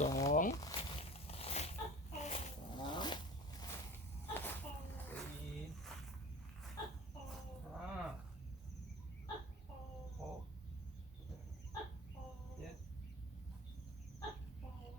สองสามสี่ห้าหกเจ็ด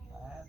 แปด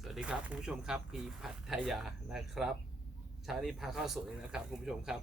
สวัสดีครับคุณผู้ชมครับพีพัทยานะครับเช้านี้พาเข้าสวยนะครับคุณผู้ชมครับ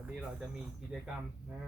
วันนี้เราจะมีกิจกรรมนะ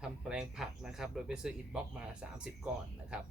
ทำแปลงผักนะครับ โดยไปซื้ออิฐบล็อกมา 30 ก้อนนะครับ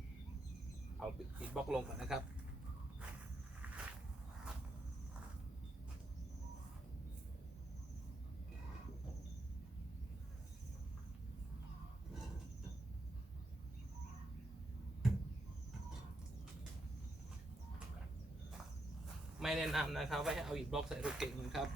เอาอิฐบล็อกลงก่อนนะครับไม่แนะนำนะครับว่าให้เอาอิฐบล็อกใส่รถเก๋งนะครับ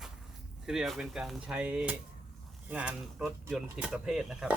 คือเรียกว่าเป็นการใช้ งานรถยนต์ผิดประเภทนะครับ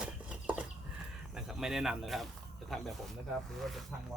นะครับ ไม่แนะนำนะครับ จะทำแบบผมนะครับ หรือว่าจะทางไว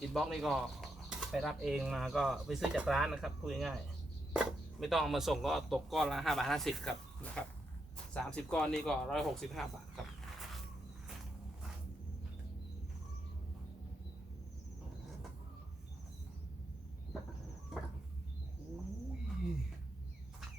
อิฐบล็อกนี่ก็ไปรับเองมาก็ไปซื้อจากร้านนะครับพูดง่ายๆไม่ต้องเอามาส่งก็ตกก้อนละห้าบาทห้าสิบครับ นะครับสามสิบก้อนนี่ก็ร้อยหกสิบห้าบาทครับ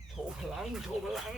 โชว์พลังโชว์พลัง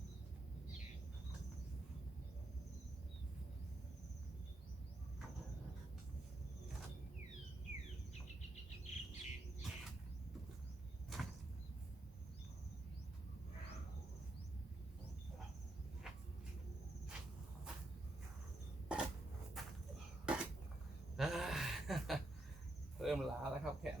ริ่มล้าแล้วครับแขน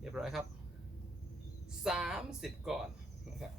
เรียบร้อยครับสามสิบก่อนนะครับ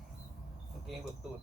กางเกงหลุดตูด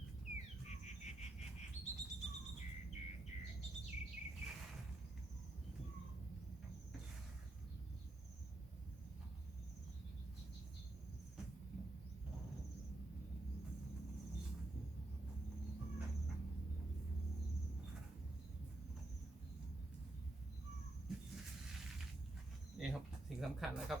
นี่ครับ สิ่งสำคัญนะครับ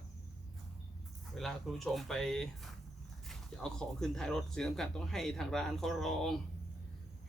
เวลาคุณผู้ชมไปจะเอาของขึ้นท้ายรถสิ่งสำคัญต้องให้ทางร้านเขารอง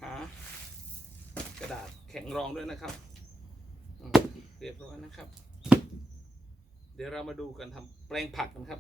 หากระดาษแข็งรองด้วยนะครับเรียบร้อยนะครับ เดี๋ยวเรามาดูกันทำแปลงผักกันครับ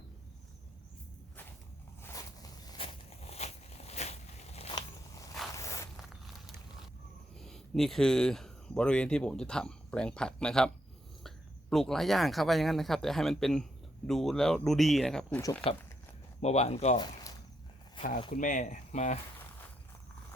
นี่คือบริเวณที่ผมจะทำแปลงผักนะครับ ปลูกหลายอย่างครับว่าอย่างนั้นนะครับ แต่ให้มันเป็นดูแล้วดูดีนะครับผู้ชมครับ เมื่อวานก็พาคุณแม่มา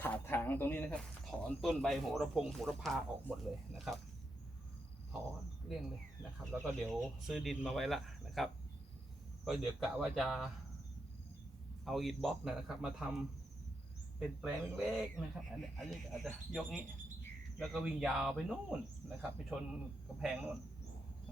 ถากถางตรงนี้นะครับ ถอนต้นใบโหระพงโหระพาออกหมดเลยนะครับ ถอนเลี่ยงเลยนะครับ แล้วก็เดี๋ยวซื้อดินมาไว้ละนะครับ ก็เดี๋ยวกะว่าจะเอาอิฐบล็อกนยนะครับ มาทำเป็นแปลงเล็กๆนะครับอันนี้อันนี้อาจจะยกนี้ แล้วก็วิ่งยาวไปนู่นนะครับ ไปชนกำแพงนู่น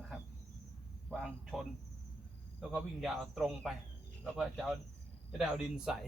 นะครับ วางชน แล้วก็วิ่งยาวตรงไป แล้วก็จะเอาจะได้เอาดินใส่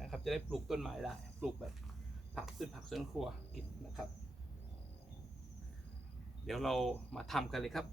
นะครับ จะได้ปลูกต้นไม้ได้ ปลูกแบบผักพืชผักสวนครัวกินนะครับ เดี๋ยวเรามาทำกันเลยครับ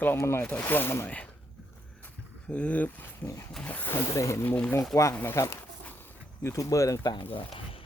กล้องมาหน่อยถอยกล้องมาหน่อยปึ๊บนี่มันจะได้เห็นมุมกว้างๆนะครับยูทูบเบอร์ต่างๆก็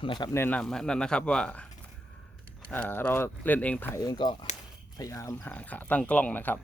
นะครับ แนะนำฮะนั่นนะครับว่าอ่าเราเล่นเองถ่ายเองก็พยายามหาขาตั้งกล้องนะครับ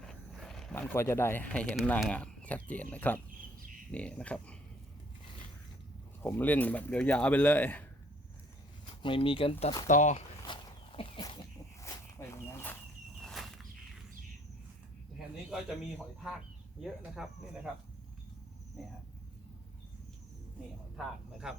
มันก็จะได้ให้เห็นหน้างานชัดเจนนะครับนี่นะครับ ผมเล่นแบบยาวๆไปเลย ไม่มีการตัดต่อ ไปตรงนั้น แห่ง นี้ก็จะมีหอยทากเยอะนะครับนี่นะครับนี่ฮะนี่หอยทากนะครับ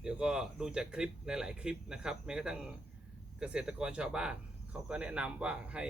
เดี๋ยวก็ดูจากคลิปหลาย ๆ คลิปนะครับแม้กระทั่งเกษตรกรชาวบ้านเขาก็แนะนำว่าให้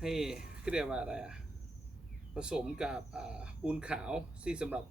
ให้เรียกว่าอะไรอะผสมกับอ่าปูนขาวที่สำหรับ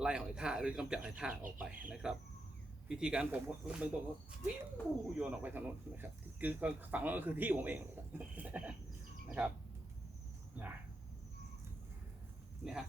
ไล่หอยทากหรือกำจัดหอยทากออกไปนะครับวิธีการผมก็เบื้องต้นก็วิวโยนออกไปทางโน้นนะครับคือฝังก็คือที่ผมเองนะครับ นะครับนะเนี่ยฮะ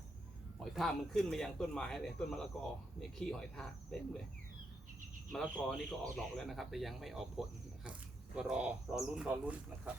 หอยทากมันขึ้นมายังต้นไม้เลยต้นมะละกอเนี่ยขี้หอยทากเต็มเลยมะละกอนี่ก็ออกดอกแล้วนะครับ แต่ยังไม่ออกผลนะครับ ก็รอรอรุ่นรอรุ่นนะครับ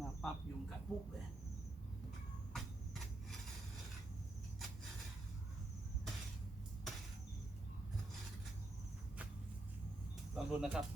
มา ปั๊บยุงกัดปุ๊บเลยลองดูนะครับ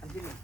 อันที่หนึ่ง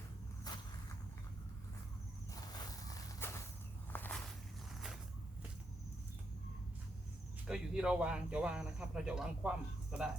ก็อยู่ที่เราวางจะวางนะครับ เราจะวางคว่ำก็ได้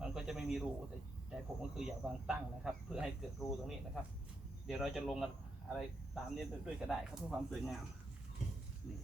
มันก็จะไม่มีรูแต่ใจผมก็คืออยากวางตั้งนะครับ เพื่อให้เกิดรูตรงนี้นะครับ เดี๋ยวเราจะลงกัน อะไรตามนี้ด้วยก็ได้ครับเพื่อความสวยงามนี่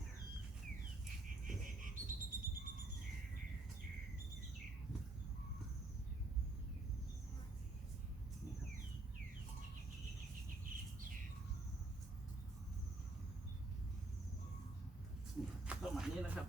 นี่ครับประมาณนี้นะครับ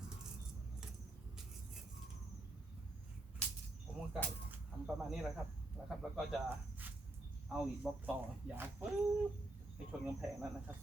ผมก็กะทำประมาณนี้แหละครับนะครับ แล้วก็จะเอาอีกบล็อกต่อยาวปึ๊บไปชนกำแพงนั่นนะครับ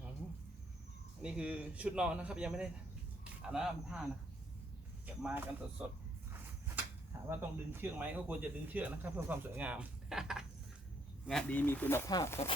อืมอั นี่คือชุดนอนนะครับ ยังไม่ได้อาบน้ำท่านะครับเก็บมากันสดๆถามว่าต้องดึงเชือกไหมก็ควรจะดึงเชือกนะครับ เพื่อความสวยงาม งานดีมีคุณภาพครับ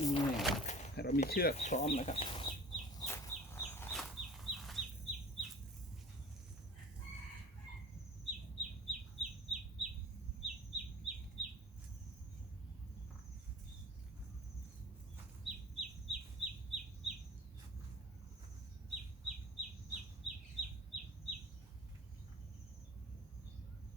นี่เรามีเชือกพร้อมนะครับ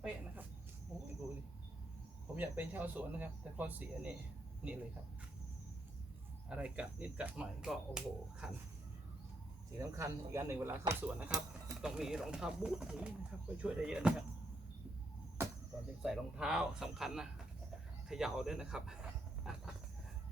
เป๊ะนะครับโอ้ยดูดิผมอยากเป็นชาวสวนนะครับ แต่ข้อเสียนี่นี่เลยครับ อะไรกัดนิดกัดหน่อยก็โอ้โหคันสิ่งสำคัญอีกอันหนึ่งเวลาเข้าสวนนะครับ ต้องมีรองเท้าบูทนี้นะครับก็ช่วยได้เยอะนะครับก่อนจะใส่รองเท้าสำคัญนะเขย่าด้วยนะครับ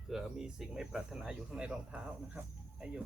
เผื่อมีสิ่งไม่ปรารถนาอยู่ข้างในรองเท้านะครับให้อยู่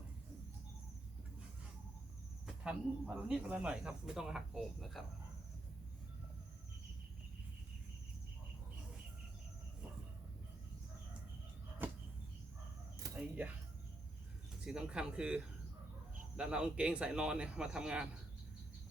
ทำวันละนิดวันละหน่อยครับ ไม่ต้องหักโหมนะครับ อ้ยะสิ่งสำคัญคือดันเอาเกงใส่นอนเนี่ยมาทำงาน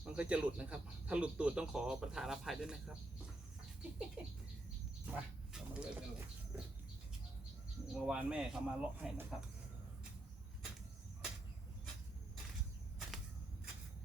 มันก็จะหลุดนะครับ ถ้าหลุดตูดต้องขอประทานอภัยด้วยนะครับ มาเรามาเริ่มกันเลยเมื่อวานแม่เขามาเลาะให้นะครับ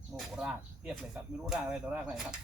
โอ้รากเทียบเลยครับ ไม่รู้รากอะไรต่อรากอะไรครับ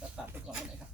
จะตัดไปก่อนก็ได้ครับ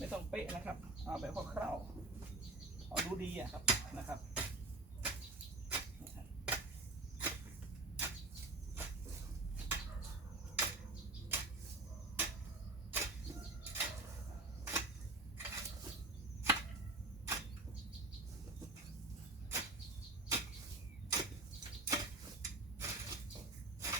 ไม่ต้องเป๊ะนะครับ เอาแบบคร่าวๆเอาดูดีอะครับนะครับนะครับ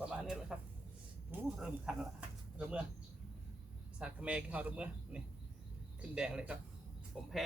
ประมาณนี้แหละครับอู้เริ่มคันละเริ่มเมื่อสากเมกเขาเริ่มเมื่อนี่ขึ้นแดงเลยครับ ผมแพ้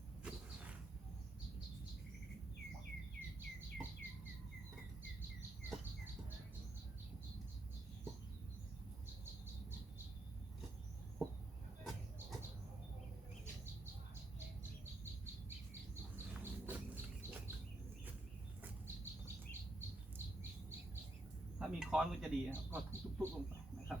ค้อนก็จะดีครับก็ทุบๆลงไปนะครับ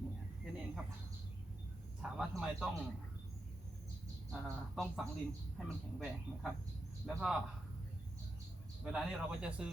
เนี่ยแค่นี้เองครับ ถามว่าทำไมต้องอต้องฝังดินให้มันแข็งแรงนะครับ แล้วก็ เวลานี้เราก็จะซื้อ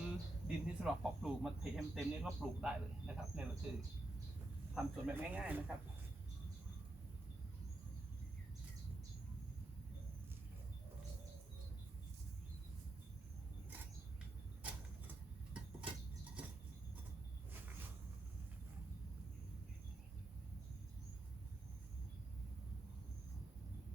ดินที่สำหรับเพาะปลูกมาเทให้มันเต็มนี่ก็ปลูกได้เลยนะครับนี่ก็คือทำสวนแบบง่ายๆนะครับ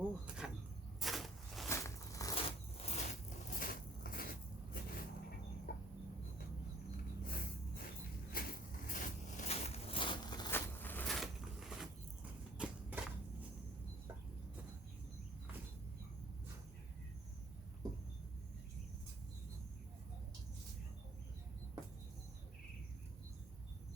โอ้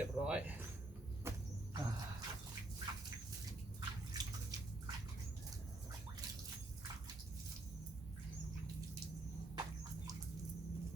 รียบร้อยอ่า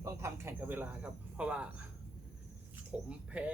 ต้องทำแข่งกับเวลาครับ เพราะว่า ผมแพ้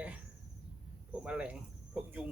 พวกแมลงพวกยุง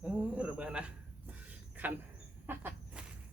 เออระเบิดนะ คัน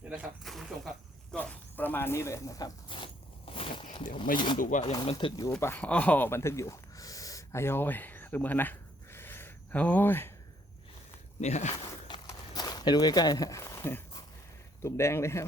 นี่นะครับคุณผู้ชมครับ ก็ประมาณนี้เลยนะครับ เดี๋ยวมายืนดูว่ายังบันทึกอยู่ปะอ๋อบันทึกอยู่อายอย หรือเหมือนนะโอ้ยนี่ฮะให้ดูใกล้ๆฮะตุ่มแดงเลยครับ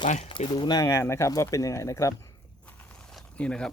ไปไปดูหน้างานนะครับ ว่าเป็นยังไงนะครับ นี่นะครับ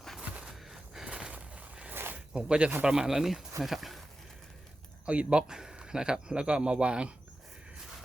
ผมก็จะทำประมาณแล้วนี่นะครับเอาอิฐบล็อกนะครับ แล้วก็มาวาง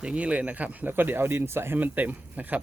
อย่างนี้เลยนะครับ แล้วก็เดี๋ยวเอาดินใส่ให้มันเต็มนะครับ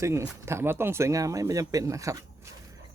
ซึ่งถามว่าต้องสวยงามไหมไม่จำเป็นนะครับ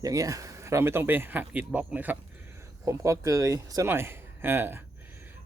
อย่างเงี้ยเราไม่ต้องไปหักอิฐบล็อกนะครับ ผมก็เกยซะหน่อยอ่า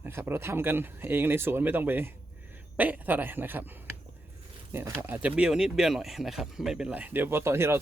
นะครับ เราทำกันเองในสวนไม่ต้องไปเป๊ะเท่าไหร่นะครับเนี่ยนะครับอาจจะเบี้ยวนิดเบี้ยวหน่อยนะครับ ไม่เป็นไร เดี๋ยวพอตอนที่เรา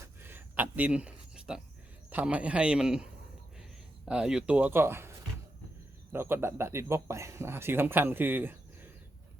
อัดดินทำให้ให้มันออยู่ตัวก็ เราก็ดัดดัดอิฐบล็อกไปนะครับสิ่งสำคัญคือ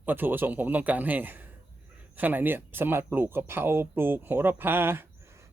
วัตถุประสงค์ผมต้องการให้ ข้างในเนี่ยสามารถปลูกกะเพราปลูกโหระพา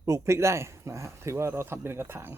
ปลูกพริกได้นะฮะถือว่าเราทำเป็นกระถาง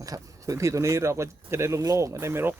นะครับพื้นที่ตรงนี้เราก็จะได้โล่งๆได้ไม่รก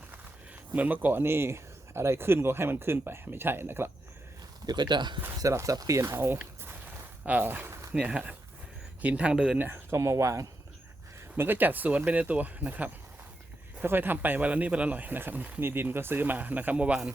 เหมือนเมื่อก่อนนี่อะไรขึ้นก็ให้มันขึ้นไปไม่ใช่นะครับ เดี๋ยวก็จะสลับสับเปลี่ยนเอาเนี่ยฮะหินทางเดินเนี่ยก็มาวางเหมือนก็จัดสวนไปในตัวนะครับค่อยๆทำไปวันละนิดวันละหน่อยนะครับนี่ดินก็ซื้อมานะครับเมื่อวาน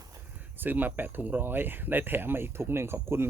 ซื้อมา8ถุงร้อยได้แถมมาอีกถุงหนึ่งขอบคุณ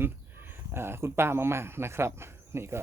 คุณป้ามากๆนะครับ นี่ก็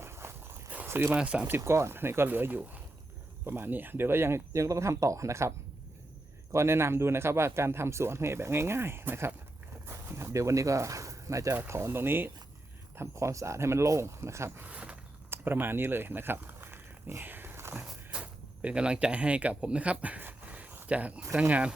ซื้อมา 30 ก้อนนี่ก็เหลืออยู่ ประมาณนี้ เดี๋ยวก็ยังยังต้องทำต่อนะครับ ก็แนะนำดูนะครับว่าการทำสวนเนี่ยแบบง่าย ๆนะครับ เดี๋ยววันนี้ก็น่าจะถอนตรงนี้ทำความสะอาดให้มันโล่งนะครับ ประมาณนี้เลยนะครับนี่เป็นกำลังใจให้กับผมนะครับ จากพนักงาน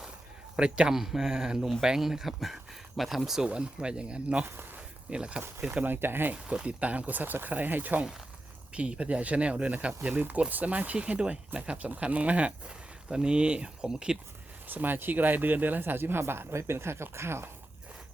ประจำหนุ่มแบงค์นะครับ มาทำสวนไว้อย่างนั้นเนาะนี่แหละครับเป็นกำลังใจให้กดติดตามกด subscribe ให้ช่อง พีพัทยาชาแนลด้วยนะครับ อย่าลืมกดสมาชิกให้ด้วยนะครับสำคัญมากๆตอนนี้ผมคิดสมาชิกรายเดือนเดือนละ35 บาท ไว้เป็นค่ากับข้าว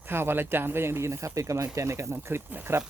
ข้าววันละจานก็ยังดีนะครับ เป็นกำลังใจในการทำคลิปนะครับ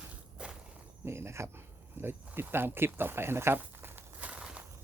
นี่นะครับแล้วติดตามคลิปต่อไปนะครับ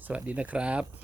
สวัสดีนะครับ